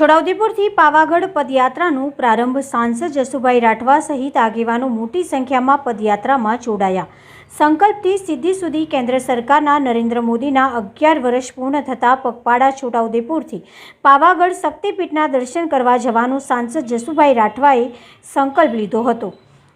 છોટાઉદેપુરથી પાવાગઢ પદયાત્રાનું પ્રારંભ સાંસદ જસુભાઈ રાઠવા સહિત આગેવાનો મોટી સંખ્યામાં પદયાત્રામાં જોડાયા. સંકલ્પથી સિદ્ધિ સુધી કેન્દ્ર સરકારના નરેન્દ્ર મોદીના અગિયાર વર્ષ પૂર્ણ થતાં પગપાળા છોટાઉદેપુરથી પાવાગઢ શક્તિપીઠના દર્શન કરવા જવાનો સાંસદ જસુભાઈ રાઠવાએ સંકલ્પ લીધો હતો.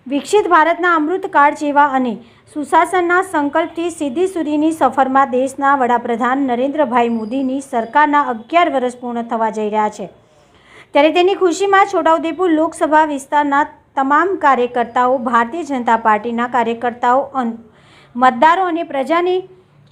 વિકસિત ભારતના અમૃતકાળ જેવા અને સુશાસનના સંકલ્પથી સીધી સુધીની સફરમાં દેશના વડાપ્રધાન નરેન્દ્રભાઈ મોદીની સરકારના અગિયાર વર્ષ પૂર્ણ થવા જઈ રહ્યા છે. ત્યારે તેની ખુશીમાં છોટાઉદેપુર લોકસભા વિસ્તારના તમામ કાર્યકર્તાઓ, ભારતીય જનતા પાર્ટીના કાર્યકર્તાઓ મતદારો અને પ્રજાની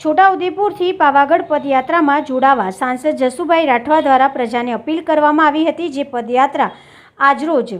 છોટાઉદેપુરથી પાવાગઢ પદયાત્રામાં જોડાવા સાંસદ જસુભાઈ રાઠવા દ્વારા પ્રજાને અપીલ કરવામાં આવી હતી, જે પદયાત્રા આજરોજ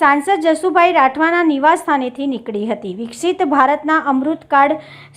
સાંસદ જસુભાઈ રાઠવાના નિવાસ સ્થાનેથી નીકળી હતી. વિકસિત ભારતના અમૃતકાળ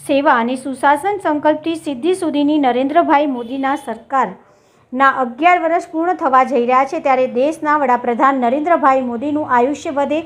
સેવા અને સુશાસન સંકલ્પથી સિદ્ધિ સુધીની નરેન્દ્રભાઈ મોદીના સરકારના અગિયાર વર્ષ પૂર્ણ થવા જઈ રહ્યા છે ત્યારે દેશના વડાપ્રધાન નરેન્દ્રભાઈ મોદીનું આયુષ્ય વધે,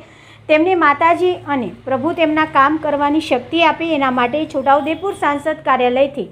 તેમને માતાજી અને પ્રભુ તેમના કામ કરવાની શક્તિ આપે એના માટે છોટાઉદેપુર સાંસદ કાર્યાલયથી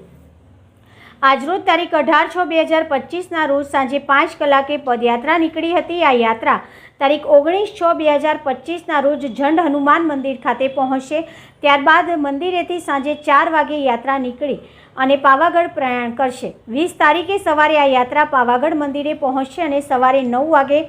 આજરોજ તારીખ અઢાર છ બે હજાર પચીસના રોજ સાંજે પાંચ કલાકે પદયાત્રા નીકળી હતી. આ યાત્રા તારીખ ઓગણીસ છ બે હજાર પચીસના રોજ ઝંડ હનુમાન મંદિર ખાતે પહોંચશે. ત્યારબાદ મંદિરેથી સાંજે ચાર વાગે યાત્રા નીકળી અને પાવાગઢ પ્રયાણ કરશે. વીસ તારીખે સવારે આ યાત્રા પાવાગઢ મંદિરે પહોંચશે અને સવારે નવ વાગે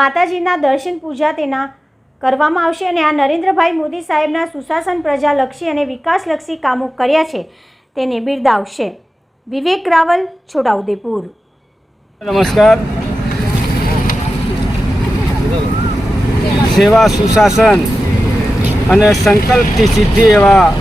માતાજીના દર્શન પૂજા તેના કરવામાં આવશે અને આ નરેન્દ્રભાઈ મોદી સાહેબના સુશાસન પ્રજાલક્ષી અને વિકાસલક્ષી કામો કર્યા છે તેને બિરદાવશે. વિવેક રાવલ, છોટાઉદેપુર. નમસ્કાર. સેવા સુશાસન અને સંકલ્પથી સિદ્ધિ એવા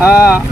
આ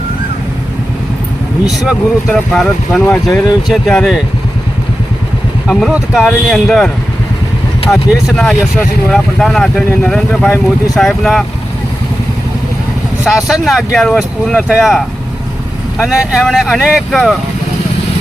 વિશ્વગુરુ તરફ ભારત બનવા જઈ રહ્યું છે ત્યારે અમૃતકાળની અંદર આ દેશના યશસ્વી વડાપ્રધાન આદરણીય નરેન્દ્રભાઈ મોદી સાહેબના શાસનના અગિયાર વર્ષ પૂર્ણ થયા. અને એમણે અનેક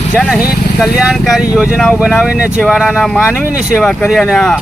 જનહિત કલ્યાણકારી યોજનાઓ બનાવીને છેવાડાના માનવીની સેવા કરી અને આ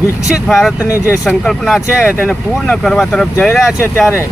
વિકસિત ભારતની જે સંકલ્પના છે તેને પૂર્ણ કરવા તરફ જઈ રહ્યા છે ત્યારે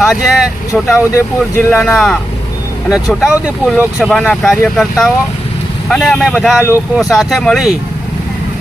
આજે છોટાઉદેપુર જિલ્લાના અને છોટાઉદેપુર લોકસભાના કાર્યકર્તાઓ અને અમે બધા લોકો સાથે મળી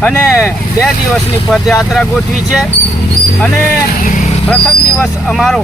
અને બે દિવસની પદયાત્રા ગોઠવી છે અને પ્રથમ દિવસ અમારો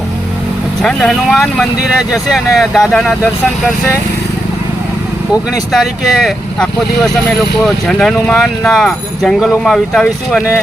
ઝંડ હનુમાન મંદિરે જશે અને દાદાના દર્શન કરશે. ઓગણીસ તારીખે આખો દિવસ અમે લોકો ઝંડ હનુમાનના જંગલોમાં વિતાવીશું અને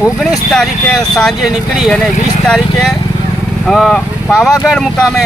ઓગણીસ તારીખે સાંજે નીકળી અને વીસ તારીખે પાવાગઢ મુકામે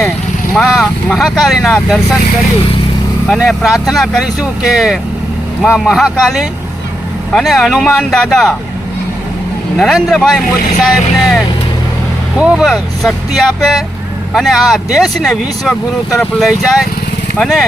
મા મહાકાળીના દર્શન કરી અને પ્રાર્થના કરીશું કે મા મહાકાલી અને હનુમાન દાદા નરેન્દ્રભાઈ મોદી સાહેબને ખૂબ શક્તિ આપે અને આ દેશને વિશ્વ ગુરુ તરફ લઈ જાય અને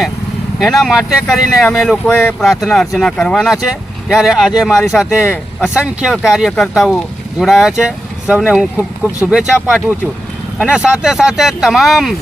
એના માટે કરીને અમે લોકોએ પ્રાર્થના અર્ચના કરવાના છે. ત્યારે આજે મારી સાથે અસંખ્ય કાર્યકર્તાઓ જોડાયા છે. સૌને હું ખૂબ ખૂબ શુભેચ્છા પાઠવું છું. અને સાથે સાથે તમામ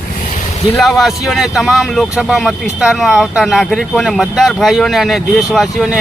જિલ્લાવાસીઓને, તમામ લોકસભા મત વિસ્તારમાં આવતા નાગરિકોને, મતદાર ભાઈઓને અને દેશવાસીઓને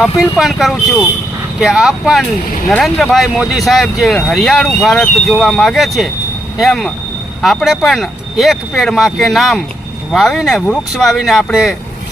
અપીલ પણ કરું છું કે આપ પણ નરેન્દ્રભાઈ મોદી સાહેબ જે હરિયાળું ભારત જોવા માગે છે, એમ આપણે પણ એક પેડમાં કે નામ વાવીને, વૃક્ષ વાવીને આપણે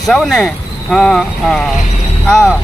સૌને આ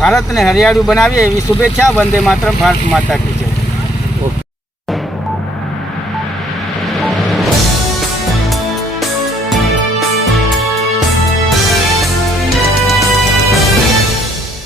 ભારતને હરિયાળું બનાવીએ એવી શુભેચ્છા વંદે માત્ર ભારત માતા કી.